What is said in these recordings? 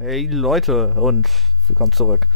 Hey Leute und willkommen zurück.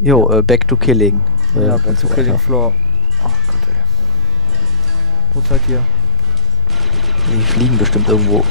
Jo, äh, back to killing. Äh, ja, und back to Killing. Floor. Oh Gott ey. Wo seid ihr? Die fliegen bestimmt irgendwo.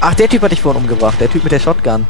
Ach, der Typ hat dich vorhin umgebracht. Der Typ mit der Shotgun.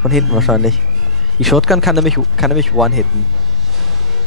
Von hinten wahrscheinlich. Die Shotgun kann nämlich, kann nämlich one-hitten.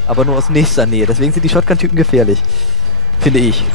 Aber nur aus nächster Nähe. Deswegen sind die Shotgun-Typen gefährlich. Finde ich.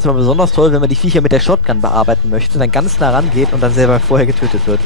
Ist immer besonders toll, wenn man die Viecher mit der Shotgun bearbeiten möchte, dann ganz nah rangeht und dann selber vorher getötet wird.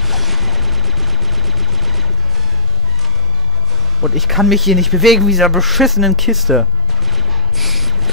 Und ich kann mich hier nicht bewegen wie dieser beschissenen Kiste.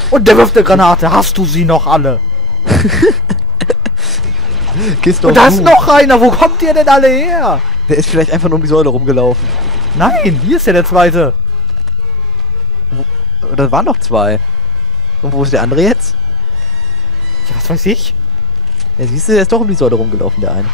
Und der wirft eine Granate. Hast du sie noch alle? Kiste Und da ist noch einer. Wo kommt ihr denn alle her? Der ist vielleicht einfach nur um die Säule rumgelaufen. Nein, hier ist ja der zweite. Oder waren noch zwei. Und wo ist der andere jetzt? Weiß ich? Ja, siehst du, der ist doch um die Säule rumgelaufen, der eine.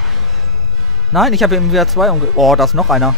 Nein, ich habe im wieder zwei umge... Oh, da ist noch einer.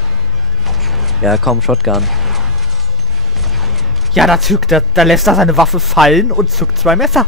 Ja, komm, Shotgun. Ja, da zückt er, da lässt er seine Waffe fallen und zückt zwei Messer.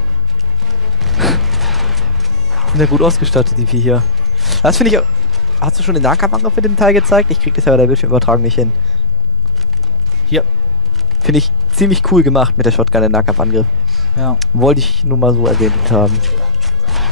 Sind ja gut ausgestattet, die vier hier. Das finde ich... auch- Hast du schon den Nahkampfangriff mit dem Teil gezeigt? Ich krieg das ja bei der Bildschirmübertragung nicht hin. Hier. Finde ich ziemlich cool gemacht mit der Shotgun, der Nahkampfangriff. Ja. Wollte ich nur mal so erwähnt haben.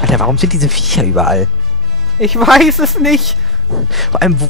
Alter, warum sind diese Viecher überall? Ich weiß es nicht. Vor allem, wo,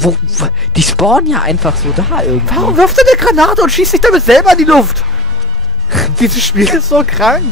wo, wo die spawnen ja einfach so da irgendwie. Warum wirft er eine Granate und schießt sich damit selber in die Luft? Dieses Spiel ist so krank.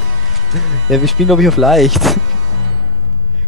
Ja, wir spielen glaube ich auf leicht.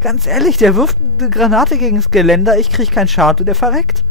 Ganz ehrlich, der wirft eine Granate gegen das Geländer, ich krieg keinen Schaden und der verreckt.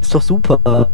Ist doch super.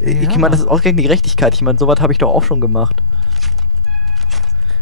Ich Ja. meine, das ist ausgerechnet die Gerechtigkeit. Ich meine, sowas habe ich doch auch schon gemacht.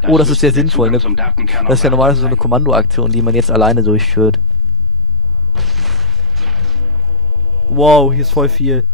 Oh, das ist sehr sinnvoll, ne? Das ist ja normalerweise so eine Kommandoaktion, die man jetzt alleine durchführt. Wow, hier ist voll viel.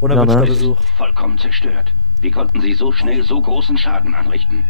Unerwünschter ne? Besuch. Vollkommen zerstört. Wie konnten sie so schnell so großen Schaden anrichten?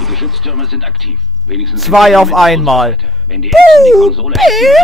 Die Geschütztürme sind aktiv. Wenigstens Zwei auf einmal. Wenn die Konsole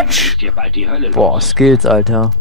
ist hier bald die Hölle Boah, los. Skills, Alter.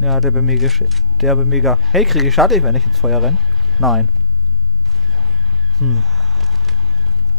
Ja, der bei gesch- der bei mega. Hey, kriege ich Schaden, wenn ich ins Feuer renne? Nein.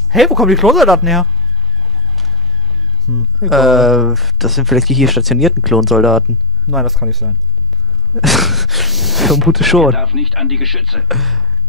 Hey, wo kommen die Klonsoldaten her? Hm. Äh, das sind vielleicht die hier stationierten Klonsoldaten. Nein, das kann nicht sein. Vermute schon. darf nicht an die Geschütze.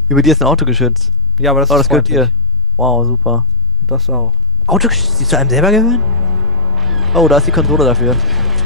Über dir ist ein Autogeschütz. Ja, aber das Oh, ist das gehört dir. Wow, super. Das auch. Autogeschütz, die zu einem selber gehören? Oh, da ist die Konsole dafür.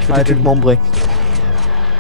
Ich will den Typen umbringen.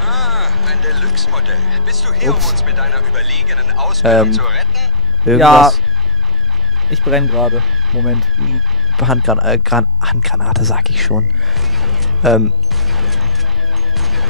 Ah, ein Deluxe-Modell. Bist du hier, Ups. um uns mit deiner überlegenen Ausbildung Ähm. zu retten? Irgendwas. Ich brenne gerade. Moment. Handgran äh, Gran Handgranate, sag ich schon. Ähm.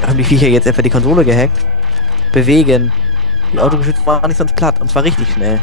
Haben die Viecher jetzt einfach die Konsole gehackt? Bewegen. Die Autogeschütze waren nicht sonst platt und zwar richtig schnell.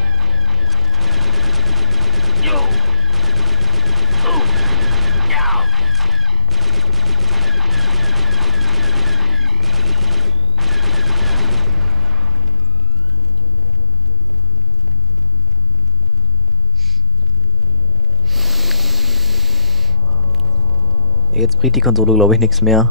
Jetzt bringt die Konsole, glaube ich, nichts mehr.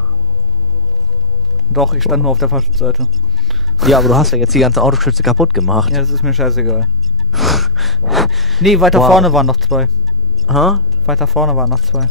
Doch, ich stand nur auf der falschen Seite. Ja, aber du hast ja jetzt die ganze Autogeschütze kaputt gemacht. Ja, das ist mir scheißegal. nee, weiter Wow. vorne waren noch zwei. Aha. Weiter vorne waren noch zwei.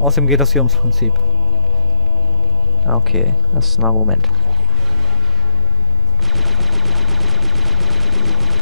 Außerdem geht das hier ums Prinzip. Okay, das ist ein Argument.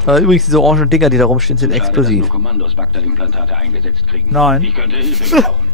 Übrigens, diese orangen Dinger, die da rumstehen, sind explosiv. Kommandos eingesetzt kriegen. Nein. Ich könnte Hilfe brauchen.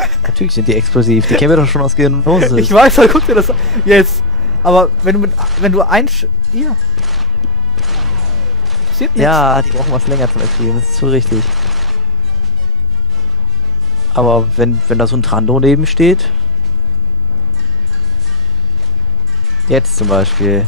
Natürlich sind die explosiv. Die kennen wir doch schon aus Genosis. Ich weiß, aber guck dir das an. Jetzt. Aber wenn du mit. Wenn du ein. Sch- Hier. Passiert nichts. Ja, die brauchen was länger zum Explodieren, das ist so richtig. Aber wenn, wenn da so ein Trando neben steht. Jetzt zum Beispiel.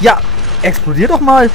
Ja, explodier doch mal.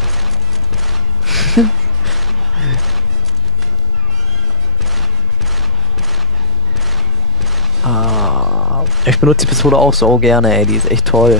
Ah, ich benutze die Pistole auch so gerne, ey. Die ist echt toll.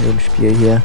In dem Spiel hier.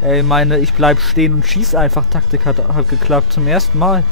Ey, meine, ich bleib stehen und schieß einfach Taktik hat, hat geklappt zum ersten Mal.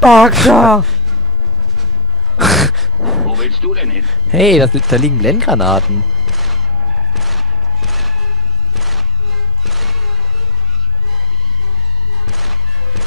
Bagda! Willst du denn hin? Hey, das, da liegen Blendgranaten.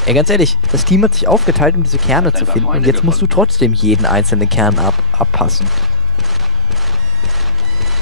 Ey, ganz ehrlich, das Team hat sich aufgeteilt, um diese Kerne zu finden und jetzt musst du trotzdem jeden einzelnen Kern ab abpassen.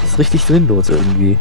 Das ist richtig sinnlos irgendwie.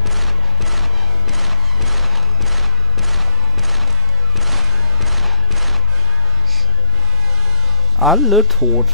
Alle tot.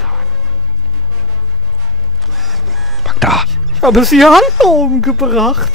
Habe sie alle umgebracht.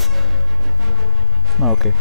Na, okay.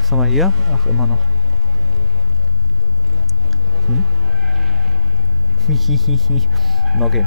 Was haben wir hier? Ach, immer noch. Hm? okay.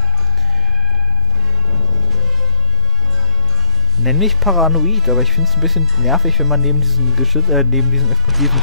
Nenn mich paranoid, aber ich finde es ein bisschen nervig, wenn man neben diesen Geschütz äh, neben diesen explosiven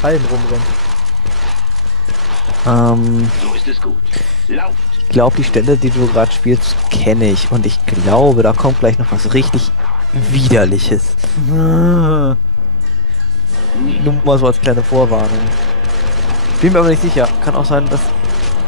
Fallen rumrennt. Ähm, So ist es gut. Lauft! Ich glaube, die Stelle, die du gerade spielst, kenne ich. Und ich glaube, da kommt gleich noch was richtig Widerliches. Nur mal so als kleine Vorwarnung. Bin mir aber nicht sicher. Kann auch sein, dass...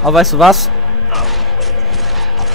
Aber weißt du was?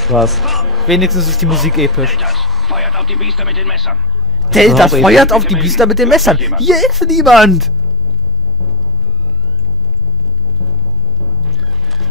Was? Wenigstens ist die Musik episch. Das feuert auf die Biester mit den Messern. Delta aber feuert auf die Biester mit den Messern. Hier ist niemand.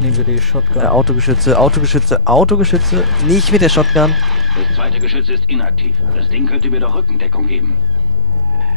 Nehmen wir die Shotgun. Äh, Autogeschütze, Autogeschütze, Autogeschütze. Nicht mit der Shotgun. Das zweite Geschütz ist inaktiv. Das Ding könnte mir doch Rückendeckung geben.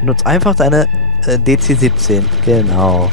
Benutzt einfach deine äh, DC-17. Genau.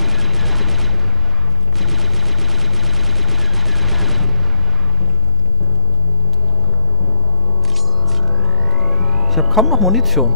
Ich habe kaum noch Munition.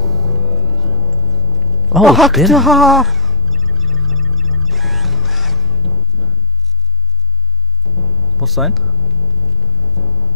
Oh, stimmt. Muss sein.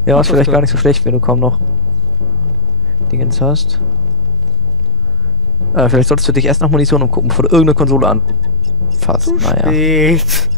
Ja, ist das vielleicht gar nicht so schlecht, wenn du kaum noch Dingens hast. Äh, vielleicht solltest du dich erst nach Munition umgucken, bevor du irgendeine Konsole anfasst. Zu Naja. spät.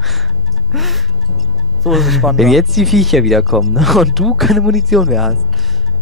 so ist es spannend. Wenn jetzt die Viecher wiederkommen ne? und du keine Munition mehr hast.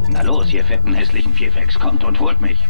Na los, ihr fetten hässlichen Vierfacks, kommt und holt mich.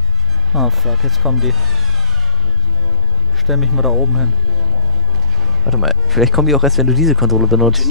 Ah fuck, jetzt kommen die. Stell mich mal da oben hin. Warte mal, vielleicht kommen die auch erst, wenn du diese Konsole benutzt.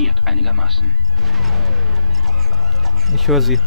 Ich höre sie.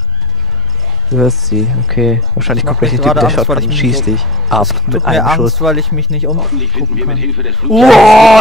Du hörst sie, okay. Wahrscheinlich kommt gleich der Typ der Shotgun und schießt so- dich ab mit einem Angst, Schuss. weil ich mich nicht des Oh,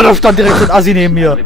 da stand direkt so ein Assi neben mir.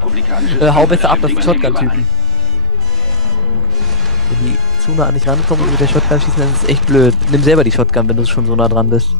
Äh, hau besser ab, das übernehmen Shotgun-Typen. Wenn die zu nah an dich rankommen und mit der Shotgun schießen, dann ist es echt blöd. Nimm selber die Shotgun, wenn du schon so nah dran bist.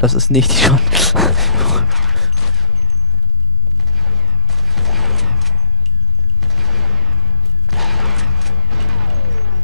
Das ist nicht die Shotgun.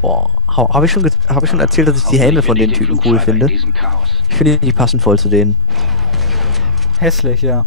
Boah, habe ich schon hab ich schon erzählt, dass ich die Helme von den Typen cool finde? Ich finde die passen voll zu denen. Hässlich, ja.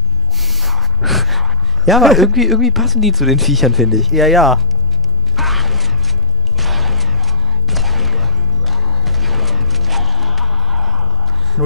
Ja, aber irgendwie irgendwie passen die zu den Viechern, finde ich. Ja, ja.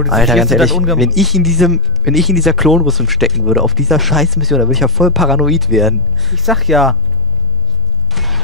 Alter, ganz ehrlich, wenn ich in diesem, wenn ich in dieser Klonrüstung stecken würde, auf dieser Scheißmission, dann würde ich ja voll paranoid werden. Ich sag ja.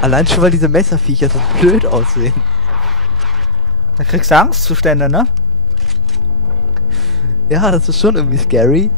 Allein schon, weil diese Messerviecher so blöd aussehen. Da kriegst du Angstzustände, ne? Ja, das ist schon irgendwie scary.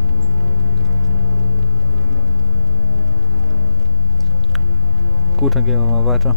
Gut, dann gehen wir mal weiter.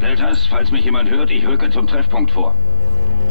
Deltas, falls mich jemand hört, ich rücke zum Treffpunkt vor.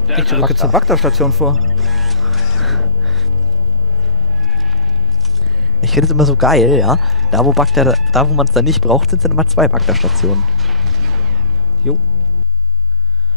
Ich Deltas, rücke zur Bagdad-Station vor. Ich finde es immer so geil, ja. Da wo Bagdad, da wo man es dann nicht braucht, sind dann immer zwei Bagdad-Stationen. Jo.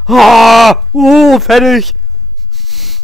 Ah! Uh, fertig!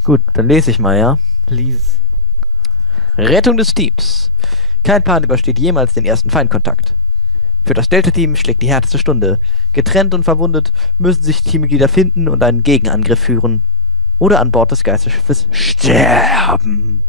Gut, dann lese ich mal, ja. Lies. Rettung des Teams. Kein Plan übersteht jemals den ersten Feindkontakt. Für das Delta-Team schlägt die härteste Stunde. Getrennt und verwundet müssen sich die Teammitglieder finden und einen Gegenangriff führen. Oder an Bord des Geisterschiffes sterben.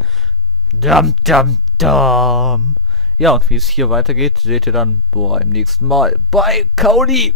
Dam, dam, dam. Ja, und wie es hier weitergeht, seht ihr dann boah, im nächsten Mal bei Cody.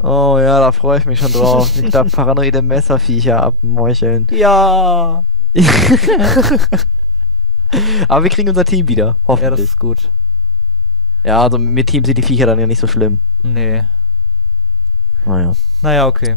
Oh ja, da freue ich mich schon drauf. Ich darf paranoide Messerviecher abmeucheln. Ja. Aber wir kriegen unser Team wieder, Ja, das hoffentlich. ist gut. Ja, also mit Team sind die Viecher dann ja nicht so schlimm. Nee. Naja. Naja, okay.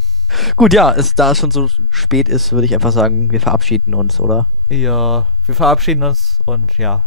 Gut, ja, es, da es schon so spät ist, würde ich einfach sagen, wir verabschieden uns, oder? Ja, wir verabschieden uns und ja.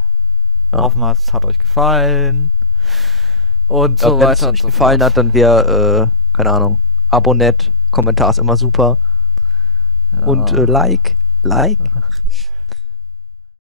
Ja. Hoffen wir, es hat euch gefallen. Und Ja, so Wenn es weiter euch so gefallen fort. hat, dann wäre, äh, keine Ahnung, Abonnett, Kommentar ist immer super. Ja. Und äh, Like, Like.